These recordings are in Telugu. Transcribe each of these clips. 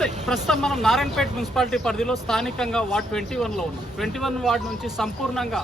వస్తాయి ప్రస్తుతం మనం నారాయణపేట మున్సిపాలిటీ పరిధిలో స్థానికంగా వార్డ్ ట్వంటీ వన్లో ఉన్నాం. ట్వంటీ వన్ వార్డ్ నుంచి సంపూర్ణంగా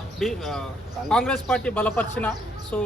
కాంగ్రెస్ పార్టీ బలపరిచిన సో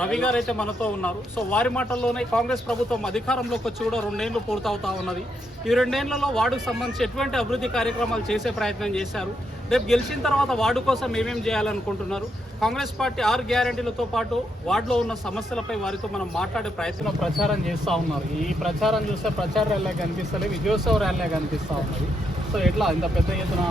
రవి గారు అయితే మనతో ఉన్నారు. సో వారి మాటల్లోనే కాంగ్రెస్ ప్రభుత్వం అధికారంలోకి వచ్చి కూడా రెండేళ్ళు పూర్తవుతా ఉన్నది. ఈ రెండేళ్ళలో వార్డుకు సంబంధించి ఎటువంటి అభివృద్ధి కార్యక్రమాలు చేసే ప్రయత్నం చేశారు. రేపు గెలిచిన తర్వాత వార్డు కోసం ఏమేం చేయాలనుకుంటున్నారు? కాంగ్రెస్ పార్టీ ఆరు గ్యారంటీలతో పాటు వార్డులో ఉన్న సమస్యలపై వారితో మనం మాట్లాడే ప్రయత్నం ప్రచారం చేస్తూ ఉన్నారు. ఈ ప్రచారం చూస్తే ప్రచార ర్యాలీ కనిపిస్తలే విజయోత్సవ ర్యాలీ కనిపిస్తూ ఉన్నది. సో ఎట్లా? ఇంత పెద్ద ఎత్తున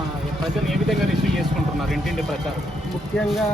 ప్రజలు ఏ విధంగా రిసీవ్ చేసుకుంటున్నారు ఇంటింటి ప్రచారం? ముఖ్యంగా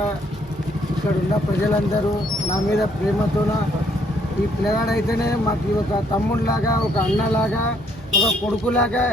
ఇక్కడ ఉన్న ప్రజలందరూ నా మీద ప్రేమతోన ఈ పిల్లగాడు అయితేనే మాకు ఒక తమ్ముడిలాగా ఒక అన్నలాగా ఒక కొడుకులాగా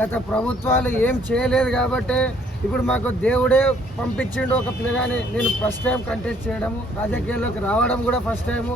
గత ప్రభుత్వాలు ఏం చేయలేదు కాబట్టి ఇప్పుడు మాకు దేవుడే పంపించిండు ఒక పిల్లగాని. నేను ఫస్ట్ టైం కంటెస్ట్ చేయడము రాజకీయాల్లోకి రావడం కూడా ఫస్ట్ టైము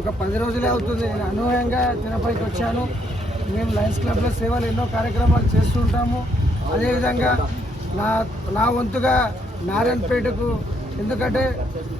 ఒక పది రోజులే అవుతుంది. నేను అనూహ్యంగా తినపైకి వచ్చాను. మేము లయన్స్ క్లబ్లో సేవలు ఎన్నో కార్యక్రమాలు చేస్తుంటాము అదేవిధంగా నా నా వంతుగా నారాయణపేటకు ఎందుకంటే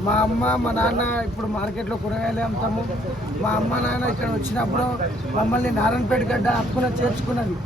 మా అమ్మ మా నాన్న ఇప్పుడు మార్కెట్లో కూరగాయలు అమ్ముతాము. మా అమ్మ నాన్న ఇక్కడ వచ్చినప్పుడు మమ్మల్ని నారాయణపేట గడ్డ అప్పున చేర్చుకున్నది.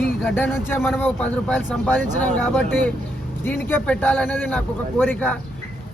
ఈ గడ్డ నుంచే మనం ఒక పది రూపాయలు సంపాదించినాం కాబట్టి దీనికే పెట్టాలనేది నాకు ఒక కోరిక.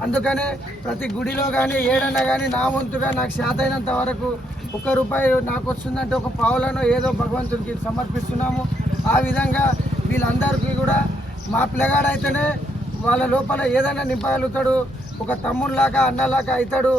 అందుకనే ప్రతి గుడిలో కానీ ఏడన్నా కానీ నా వంతుగా నాకు శాతైనంత వరకు ఒక రూపాయి నాకు వస్తుందంటే ఒక పావులను ఏదో భగవంతుడికి సమర్పిస్తున్నాము. ఆ విధంగా వీళ్ళందరికీ కూడా మా పిల్లగాడైతేనే వాళ్ళ లోపల ఏదైనా నింపగలుగుతాడు ఒక తమ్ముళ్ళలాగా అన్నలాగా అవుతాడు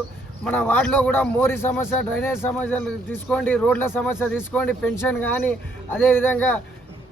మన వార్డులో కూడా మోరీ సమస్య డ్రైనేజ్ సమస్యలు తీసుకోండి రోడ్ల సమస్య తీసుకోండి పెన్షన్ కానీ అదేవిధంగా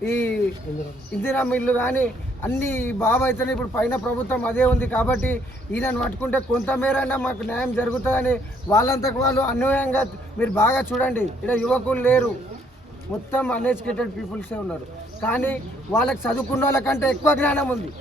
ఈ ఇందిరా మిల్లు కానీ అన్ని ఈ బాబు అయితేనే ఇప్పుడు పైన ప్రభుత్వం అదే ఉంది కాబట్టి ఈయనను పట్టుకుంటే కొంతమేరైనా మాకు న్యాయం జరుగుతుందని వాళ్ళంతకు వాళ్ళు అన్వయంగా మీరు బాగా చూడండి. ఇక్కడ యువకులు లేరు. మొత్తం అన్ఎడ్యుకేటెడ్ పీపుల్సే ఉన్నారు. కానీ వాళ్ళకి చదువుకున్న వాళ్ళకంటే ఎక్కువ జ్ఞానం ఉంది.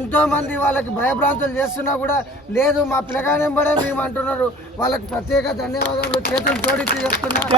ఎంతోమంది వాళ్ళకి భయభ్రాంతులు చేస్తున్నా కూడా లేదు మా పిల్లగానెంబడే మేము అంటున్నారు. వాళ్ళకి ప్రత్యేక ధన్యవాదాలు. చేతులు జోడించి చెప్తున్నారు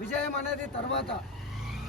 విజయం అనేది తర్వాత.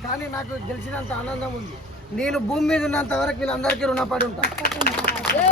కానీ నాకు గెలిచినంత ఆనందం ఉంది. నేను భూమి మీద ఉన్నంత వరకు వీళ్ళందరికీ రుణపడి ఉంటా.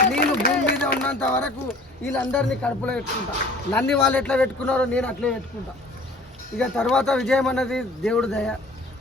నేను భూమి మీద ఉన్నంత వరకు వీళ్ళందరినీ కడుపులో పెట్టుకుంటా. నన్ను వాళ్ళు ఎట్లా పెట్టుకున్నారో నేను అట్లే పెట్టుకుంటా. ఇక తర్వాత విజయం అన్నది దేవుడి దయ.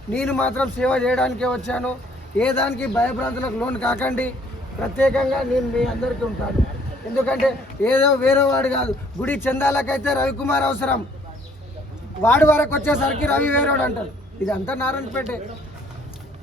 నేను మాత్రం సేవ చేయడానికే వచ్చాను. ఏ దానికి భయభ్రాంతులకు లోన్ కాకండి. ప్రత్యేకంగా నేను మీ అందరికీ ఉంటాను. ఎందుకంటే ఏదో వేరే వాడు కాదు. గుడి చందాలకైతే రవికుమార్ అవసరం. వాడి వరకు వచ్చేసరికి రవి వేరేవాడు అంటారు. ఇదంతా నారాయణపేటే.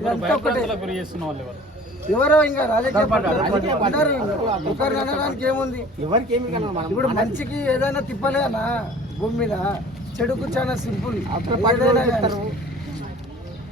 ఇదంతా ఒకటే. ఎవరు? ఇంకా రాజకీయ అనడానికి ఏముంది? ఇప్పుడు మంచికి ఏదైనా తిప్పలేనా భూమి మీద చెడుకు చాలా సింపుల్.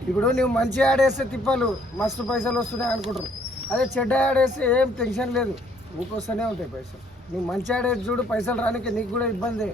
ఇప్పుడు నువ్వు మంచి ఆడేస్తే తిప్పలు మస్తు పైసలు వస్తున్నాయి అనుకుంటారు. అదే చెడ్డ ఆడేస్తే ఏం టెన్షన్ లేదు. ఊకొస్తూనే ఉంటాయి పైసలు. నువ్వు మంచి ఆడేసి చూడు పైసలు రానికి నీకు కూడా ఇబ్బందే.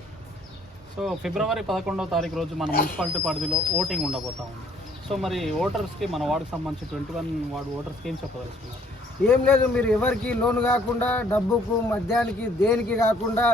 సో ఫిబ్రవరి పదకొండవ తారీఖు రోజు మన మున్సిపాలిటీ పరిధిలో ఓటింగ్ ఉండబోతా ఉంది. సో మరి ఓటర్స్కి మన వార్డుకి సంబంధించి ట్వంటీ వన్ వార్డు ఓటర్స్కి ఏం చెప్పదలుచుకున్నారు? ఏం లేదు మీరు ఎవరికి లోన్ కాకుండా డబ్బుకు మద్యానికి దేనికి కాకుండా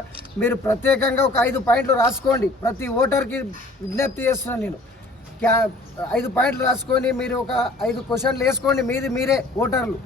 మీరు ప్రత్యేకంగా ఒక ఐదు పాయింట్లు రాసుకోండి. ప్రతి ఓటర్కి విజ్ఞప్తి చేస్తున్నాను నేను. క్యా ఐదు పాయింట్లు రాసుకొని మీరు ఒక ఐదు క్వశ్చన్లు వేసుకోండి. మీది మీరే ఓటర్లు.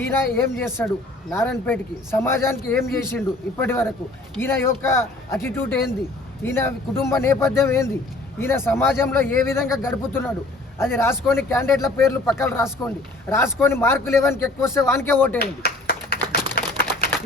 ఈయన ఏం చేస్తాడు? నారాయణపేటకి సమాజానికి ఏం చేసిండు ఇప్పటి వరకు? ఈయన యొక్క అటిట్యూడ్ ఏంది? ఈయన కుటుంబ నేపథ్యం ఏంది? ఈయన సమాజంలో ఏ విధంగా గడుపుతున్నాడు? అది రాసుకొని క్యాండిడేట్ల పేర్లు పక్కన రాసుకోండి. రాసుకొని మార్కులు ఇవ్వడానికి ఎక్కువ వస్తే వానికే ఓటేయండి.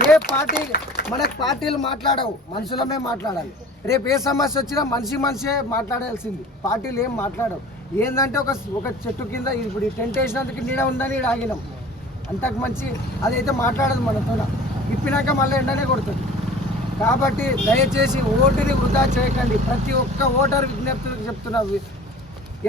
ఏ పార్టీ మనకు పార్టీలు మాట్లాడవు మనుషులమే మాట్లాడాలి. రేపు ఏ సమస్య వచ్చినా మనిషి మనిషే మాట్లాడాల్సింది. పార్టీలు ఏం మాట్లాడవు. ఏంటంటే ఒక ఒక చెట్టు కింద ఇప్పుడు ఈ టెంట్ వేసినందుకు నీడ ఉందని ఈడ ఆగినాం. అంతకు మంచి అదైతే మాట్లాడదు మనతో ఇప్పినాక మళ్ళీ ఎండనే కొడుతుంది. కాబట్టి దయచేసి ఓటుని వృధా చేయకండి. ప్రతి ఒక్క ఓటర్ విజ్ఞప్తులకు చెప్తున్నా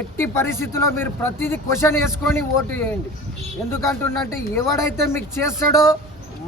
ఎట్టి పరిస్థితుల్లో మీరు ప్రతిదీ క్వశ్చన్ వేసుకొని ఓటు వేయండి. ఎందుకంటున్నంటే ఎవడైతే మీకు చేస్తాడో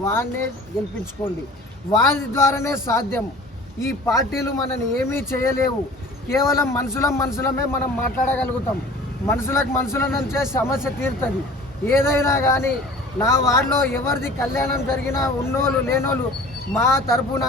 వాడినే గెలిపించుకోండి. వారి ద్వారానే సాధ్యం. ఈ పార్టీలు మనని ఏమీ చేయలేవు. కేవలం మనుషులం మనుషులమే మనం మాట్లాడగలుగుతాం. మనుషులకు మనుషుల నుంచే సమస్య తీరుతుంది. ఏదైనా కానీ నా వార్డులో ఎవరిది కళ్యాణం జరిగినా ఉన్నోళ్ళు లేనోళ్ళు మా తరపున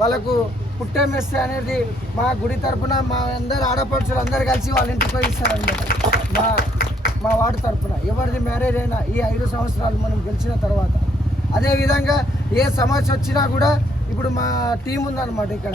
వాళ్ళకు పుట్టమెస్ అనేది మా గుడి తరఫున మా అందరు ఆడపడుచులు అందరు కలిసి వాళ్ళ ఇంటికి పోయిస్తారనమాట మా మా వార్డు తరపున. ఎవరిది మ్యారేజ్ అయినా ఈ ఐదు సంవత్సరాలు మనం గెలిచిన తర్వాత. అదేవిధంగా ఏ సమస్య వచ్చినా కూడా ఇప్పుడు మా టీం ఉందన్నమాట ఇక్కడ.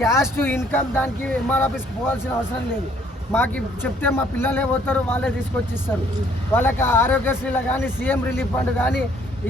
క్యాష్ టు ఇన్కమ్ దానికి ఎంఆర్ ఆఫీస్కి పోవాల్సిన అవసరం లేదు. మాకు చెప్తే మా పిల్లలే పోతారు వాళ్ళే తీసుకొచ్చి ఇస్తారు వాళ్ళకి ఆరోగ్యశ్రీలో కానీ సీఎం రిలీఫ్ ఫండ్ కానీ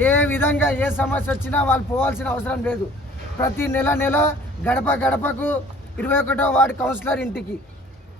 ఏ విధంగా ఏ సమస్య వచ్చినా వాళ్ళు పోవాల్సిన అవసరం లేదు. ప్రతి నెల నెల గడప గడపకు ఇరవై ఒకటో వార్డు కౌన్సిలర్ ఇంటికి.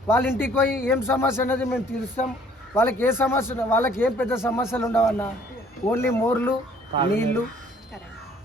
వాళ్ళ ఇంటికి పోయి ఏం సమస్య అనేది మేము తీరుస్తాం. వాళ్ళకి ఏ సమస్య వాళ్ళకి ఏం పెద్ద సమస్యలు ఉండవన్నా? ఓన్లీ మోర్లు నీళ్ళు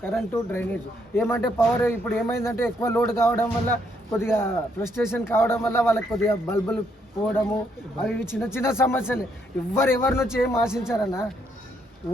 కరెంటు డ్రైనేజ్. ఏమంటే పవర్ ఇప్పుడు ఏమైందంటే ఎక్కువ లోడ్ కావడం వల్ల కొద్దిగా ఫ్రస్ట్రేషన్ కావడం వల్ల వాళ్ళకి కొద్దిగా బల్బులు పోవడము అవి చిన్న చిన్న సమస్యలే. ఎవ్వరు ఎవరి నుంచి ఏం ఆశించారన్నా?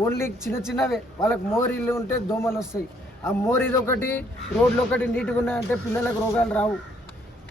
ఓన్లీ చిన్న చిన్నవే. వాళ్ళకి మోరీలు ఉంటే దోమలు వస్తాయి. ఆ మోరీది ఒకటి రోడ్లు ఒకటి నీట్గా ఉన్నాయంటే పిల్లలకు రోగాలు రావు.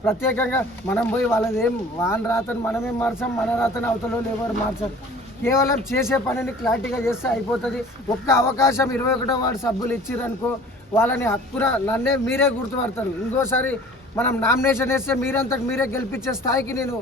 ప్రత్యేకంగా మనం పోయి వాళ్ళది ఏం వాళ్ళ రాతను మనమేం మార్చాం మన రాతను అవతల ఎవరు మార్చారు. కేవలం చేసే పనిని క్లారిటీగా చేస్తే అయిపోతుంది. ఒక్క అవకాశం ఇరవై ఒకటో వాడు సభ్యులు ఇచ్చిరనుకో వాళ్ళని హక్కున నన్నే మీరే గుర్తుపడతారు. ఇంకోసారి మనం నామినేషన్ వేస్తే మీరంతకు మీరే గెలిపించే స్థాయికి నేను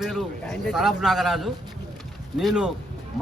పేరు సరాఫ్ నాగరాజు. నేను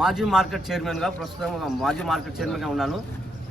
మాజీ మార్కెట్ చైర్మన్గా ప్రస్తుతం మాజీ మార్కెట్ చైర్మన్గా ఉన్నాను.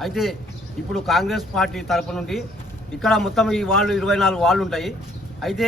అయితే ఇప్పుడు కాంగ్రెస్ పార్టీ తరపు నుండి ఇక్కడ మొత్తం ఈ వాళ్ళు ఇరవై నాలుగు వాళ్ళు ఉంటాయి. అయితే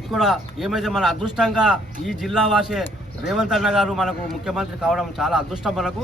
ఇక్కడ ఏమైతే మన అదృష్టంగా ఈ జిల్లా వాసే రేవంత్ అన్న గారు మనకు ముఖ్యమంత్రి కావడం చాలా అదృష్టం మనకు.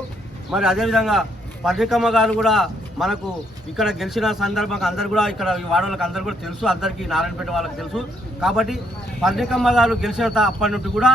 మరి అదేవిధంగా పర్ణికమ్మ గారు కూడా మనకు ఇక్కడ గెలిచిన సందర్భంగా అందరు కూడా ఇక్కడ ఈ వాడవాళ్ళకి అందరు కూడా తెలుసు అందరికీ నారాయణపేట వాళ్ళకి తెలుసు. కాబట్టి పర్ణికమ్మ గారు గెలిచిన అప్పటి నుండి కూడా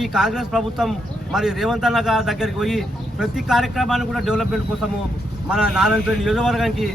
ఈ కాంగ్రెస్ ప్రభుత్వం మరి రేవంత్ అన్న గారి దగ్గరికి పోయి ప్రతి కార్యక్రమాన్ని కూడా డెవలప్మెంట్ కోసము మన నారాయణపేట నియోజకవర్గానికి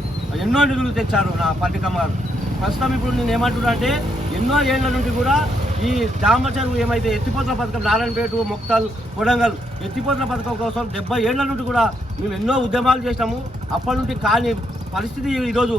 ఎన్నో నిధులు తెచ్చారు నా పర్ణికమ్మ గారు. ప్రస్తుతం ఇప్పుడు నేను ఏమంటున్నా అంటే ఎన్నో ఏళ్ళ నుండి కూడా ఈ జామ చెరువు ఏమైతే ఎత్తిపోతల పథకం నారాయణపేట మొక్తల్ కొడంగల్ ఎత్తిపోతల పథకం కోసం డెబ్బై ఏళ్ళ నుండి కూడా మేము ఎన్నో ఉద్యమాలు చేసినాము. అప్పటి నుండి కాని పరిస్థితి ఈరోజు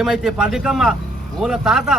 ఏమైతే పర్ణికమ్మ వాళ్ళ తాత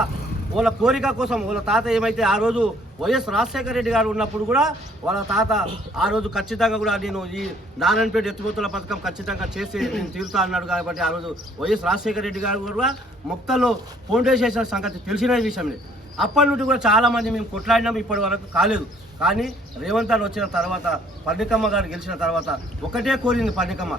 వాళ్ళ కోరిక కోసం వాళ్ళ తాత ఏమైతే ఆ రోజు వైఎస్ రాజశేఖర రెడ్డి గారు ఉన్నప్పుడు కూడా వాళ్ళ తాత ఆ రోజు ఖచ్చితంగా కూడా నేను ఈ నారాయణపేట ఎత్తిపోతుల పథకం ఖచ్చితంగా చేసి నేను తీరుతా అన్నాడు కాబట్టి ఆ రోజు వైఎస్ రాజశేఖర రెడ్డి గారు కూడా మొక్కల్లో ఫౌండేషన్ సంగతి తెలిసిన విషయమే అప్పటి నుండి కూడా చాలామంది మేము కొట్లాడినాం ఇప్పటి వరకు కాలేదు. కానీ రేవంత్ గారు వచ్చిన తర్వాత పండికమ్మ గారు గెలిచిన తర్వాత ఒకటే కోరింది పండికమ్మ.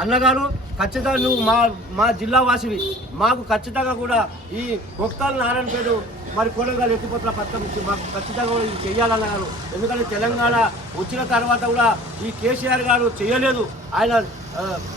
అన్నగారు ఖచ్చితంగా నువ్వు మా మా జిల్లా వాసివి. మాకు ఖచ్చితంగా కూడా ఈ మొక్తాలు నారాయణపేట మరి కొడంగల్ ఎత్తిపోతున్న పథకం ఇచ్చి మాకు ఖచ్చితంగా ఇది చేయాలన్నారు ఎందుకంటే తెలంగాణ వచ్చిన తర్వాత కూడా ఈ కేసీఆర్ గారు చేయలేదు. ఆయన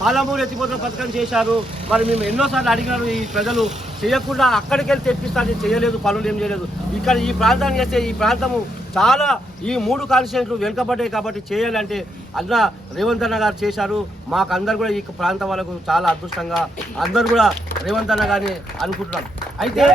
పాలమూరు ఎత్తిపోతుల పథకం చేశారు. మరి మేము ఎన్నోసార్లు అడిగినారు ఈ ప్రజలు చేయకుండా అక్కడికి వెళ్ళి తెప్పిస్తాను చేయలేదు పనులు ఏం చేయలేదు. ఇక్కడ ఈ ప్రాంతాన్ని చేస్తే ఈ ప్రాంతము చాలా ఈ మూడు కాన్స్టిట్యూన్లు వెనుకబడ్డాయి కాబట్టి చేయాలంటే అన్న రేవంత్ అన్న గారు చేశారు. మాకు అందరు కూడా ఈ ప్రాంతం వాళ్ళకు చాలా అదృష్టంగా అందరు కూడా రేవంత్ అన్న గారిని అనుకుంటున్నాం. అయితే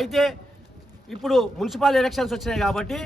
అయితే ఇప్పుడు మున్సిపల్ ఎలక్షన్స్ వచ్చినాయి కాబట్టి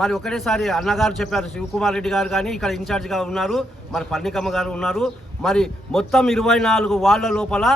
మరి ఒకటేసారి అన్నగారు చెప్పారు శివకుమార్ రెడ్డి గారు కానీ ఇక్కడ ఇన్ఛార్జిగా ఉన్నారు మరి పర్ణికమ్మ గారు ఉన్నారు. మరి మొత్తం ఇరవై నాలుగు వాళ్ళ లోపల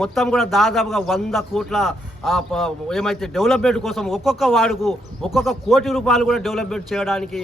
మొత్తం కూడా దాదాపుగా వంద కోట్ల ఏమైతే డెవలప్మెంట్ కోసం ఒక్కొక్క వార్డుకు ఒక్కొక్క కోటి రూపాయలు కూడా డెవలప్మెంట్ చేయడానికి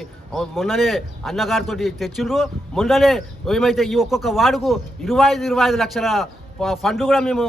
మొన్ననే అన్నగారితో తెచ్చిండ్రు. మొన్ననే ఏమైతే ఈ ఒక్కొక్క వార్డుకు ఇరవై ఐదు ఇరవై ఐదు లక్షల ఫండ్లు ఫండ్ కూడా మేము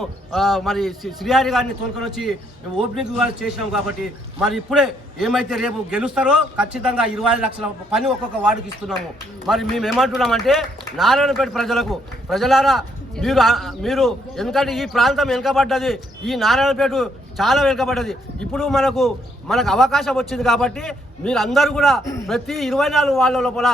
మరి శ్రీహారి గారిని తోలుకొని వచ్చి మేము ఓపెనింగ్ కూడా చేసినాం కాబట్టి మరి ఇప్పుడే ఏమైతే రేపు గెలుస్తారో ఖచ్చితంగా ఇరవై ఐదు లక్షల పని ఒక్కొక్క వార్డుకి ఇస్తున్నాము. మరి మేము ఏమంటున్నామంటే నారాయణపేట ప్రజలకు ప్రజలారా మీరు మీరు ఎందుకంటే ఈ ప్రాంతం వెనుకబడ్డది ఈ నారాయణపేట చాలా వెనుకబడ్డది. ఇప్పుడు మనకు మనకు అవకాశం వచ్చింది కాబట్టి మీరు అందరూ కూడా ప్రతి ఇరవై నాలుగు వాళ్ళ లోపల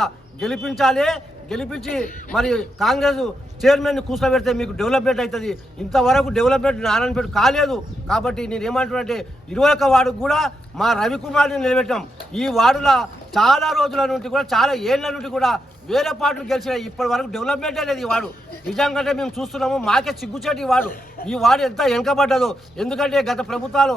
గెలిపించాలి గెలిపించి మరి కాంగ్రెస్ చైర్మన్ కూర్చోబెడితే మీకు డెవలప్మెంట్ అవుతుంది. ఇంతవరకు డెవలప్మెంట్ నారాయణపేట కాలేదు. కాబట్టి నేను ఏమంటున్నానంటే ఇరవై ఒక్క వార్డు కూడా మా రవికుమార్ని నిలబెట్టాం. ఈ వార్డుల చాలా రోజుల నుండి కూడా చాలా ఏళ్ళ నుండి కూడా వేరే పార్టీలు గెలిచినాయి. ఇప్పటి వరకు డెవలప్మెంటే లేదు ఈ వాడు నిజంగానే మేము చూస్తున్నాము మాకే సిగ్గుచేటి ఈ వాడు ఈ వాడు ఎంత వెనకబడ్డదు. ఎందుకంటే గత ప్రభుత్వాలు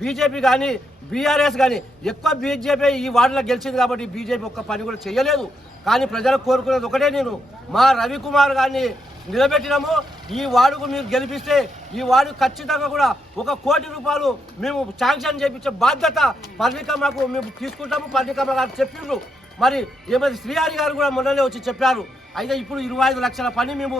బీజేపీ కానీ బీఆర్ఎస్ కానీ ఎక్కువ బీజేపీ ఈ వార్డులో గెలిచింది కాబట్టి బీజేపీ ఒక్క పని కూడా చేయలేదు. కానీ ప్రజలు కోరుకునేది ఒకటే నేను. మా రవికుమార్ గారిని నిలబెట్టినాము. ఈ వార్డుకు మీరు గెలిపిస్తే ఈ వార్డు ఖచ్చితంగా కూడా ఒక కోటి రూపాయలు మేము శాంక్షన్ చేయించే బాధ్యత పర్ణికమ్మకు మేము తీసుకుంటాము. పర్ణికమ్మ గారు చెప్పిండ్రు మరి ఏమైంది శ్రీహారి గారు కూడా మొన్ననే వచ్చి చెప్పారు. అయితే ఇప్పుడు ఇరవై ఐదు లక్షల పని మేము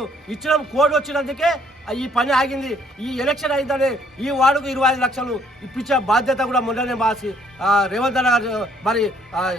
ఇచ్చినాం. కోడ్ వచ్చినందుకే ఈ పని ఆగింది. ఈ ఎలక్షన్ అయిందని ఈ వార్డుకు ఇరవై ఐదు లక్షలు ఇప్పించే బాధ్యత కూడా మొన్ననే మాసి ఆ, రేవంత్ అన్న గారు మరి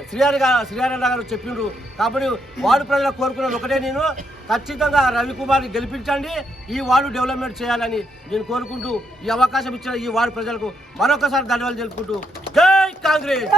శ్రీహరి గారు శ్రీహరి అన్న గారు చెప్పిండ్రు. కాబట్టి వార్డు ప్రజలకు కోరుకున్నది ఒకటే నేను. ఖచ్చితంగా రవికుమార్ని గెలిపించండి. ఈ వార్డు డెవలప్మెంట్ చేయాలని నేను కోరుకుంటూ ఈ అవకాశం ఇచ్చిన ఈ వార్డు ప్రజలకు మరొకసారి ధన్యవాదాలు తెలుపుకుంటూ జై కాంగ్రెస్!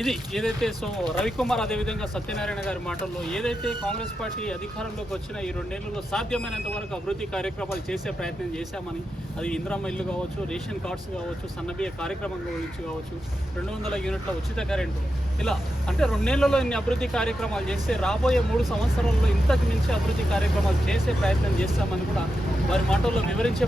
ఇది ఏదైతే సో రవికుమార్ అదేవిధంగా సత్యనారాయణ గారి మాటల్లో ఏదైతే కాంగ్రెస్ పార్టీ అధికారంలోకి వచ్చిన ఈ రెండేళ్ళలో సాధ్యమైనంత వరకు అభివృద్ధి కార్యక్రమాలు చేసే ప్రయత్నం చేశామని అది ఇందిరమ్మ ఇల్లు కావచ్చు రేషన్ కార్డ్స్ కావచ్చు సన్నబియ్య కార్యక్రమం గురించి కావచ్చు రెండు వందల యూనిట్ల ఉచిత కరెంటు ఇలా అంటే రెండేళ్ళలో ఇన్ని అభివృద్ధి కార్యక్రమాలు చేస్తే రాబోయే మూడు సంవత్సరాల్లో ఇంతకు మించి అభివృద్ధి కార్యక్రమాలు చేసే ప్రయత్నం చేస్తామని కూడా వారి మాటల్లో వివరించే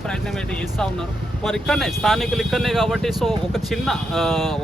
ప్రయత్నం అయితే చేస్తూ ఉన్నారు. వారు ఇక్కడనే స్థానికులు ఇక్కడనే కాబట్టి సో ఒక చిన్న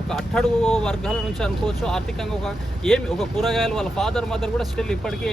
ఒక అట్టడుగు వర్గాల నుంచి అనుకోవచ్చు ఆర్థికంగా ఒక ఏమి ఒక కూరగాయలు వాళ్ళ ఫాదర్ మదర్ కూడా స్టిల్ ఇప్పటికీ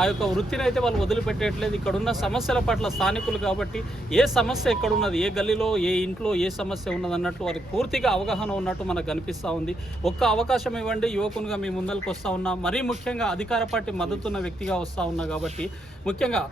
ఆ యొక్క వృత్తిని అయితే వాళ్ళు వదిలిపెట్టేయట్లేదు ఇక్కడ ఉన్న సమస్యల పట్ల స్థానికులు కాబట్టి ఏ సమస్య ఎక్కడ ఉన్నది ఏ గల్లీలో ఏ ఇంట్లో ఏ సమస్య ఉన్నది అన్నట్లు వారికి పూర్తిగా అవగాహన ఉన్నట్టు మనకు కనిపిస్తూ ఉంది. ఒక్క అవకాశం ఇవ్వండి యువకునిగా మీ ముందరికి వస్తూ ఉన్నా. మరీ ముఖ్యంగా అధికార పార్టీ మద్దతున్న వ్యక్తిగా వస్తూ ఉన్నా కాబట్టి ముఖ్యంగా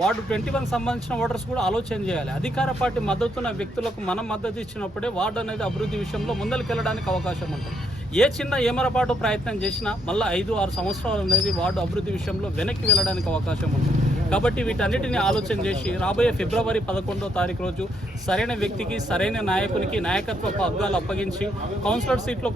వార్డు ట్వంటీ వన్ సంబంధించిన ఓటర్స్ కూడా ఆలోచన చేయాలి. అధికార పార్టీ మద్దతున్న వ్యక్తులకు మనం మద్దతు ఇచ్చినప్పుడే వార్డు అనేది అభివృద్ధి విషయంలో ముందరికి అవకాశం ఉంటుంది. ఏ చిన్న ఏమరపాటు ప్రయత్నం చేసినా మళ్ళీ ఐదు ఆరు సంవత్సరాలు అనేది వార్డు అభివృద్ధి విషయంలో వెనక్కి వెళ్ళడానికి అవకాశం ఉంది. కాబట్టి వీటన్నిటిని ఆలోచన చేసి రాబోయే ఫిబ్రవరి పదకొండో తారీఖు రోజు సరైన వ్యక్తికి సరైన నాయకునికి నాయకత్వ పగ్గాలు అప్పగించి కౌన్సిలర్ సీట్లో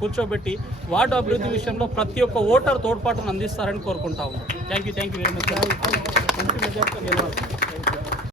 కూర్చోబెట్టి వార్డు అభివృద్ధి విషయంలో ప్రతి ఒక్క ఓటర్ తోడ్పాటును అందిస్తారని కోరుకుంటా ఉన్నాం. Thank you thank you very much